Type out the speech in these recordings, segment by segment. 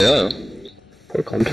Ja, ja. Vollkommen.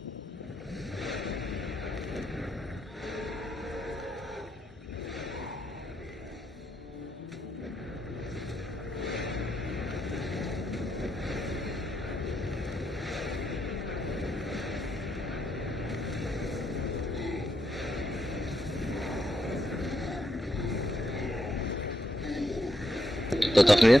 Dort auf mir.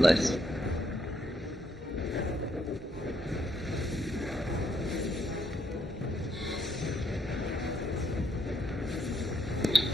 Nice.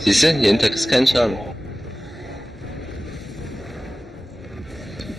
Siehst du, jeden Tag ist kein Schaden.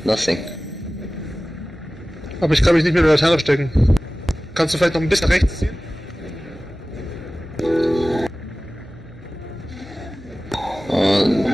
Nothing. Aber ich kann mich nicht mehr in der Laterne stecken. Kannst du vielleicht noch ein bisschen rechts ziehen? Und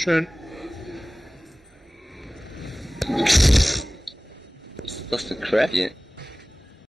Schön. was ist das für Crap hier?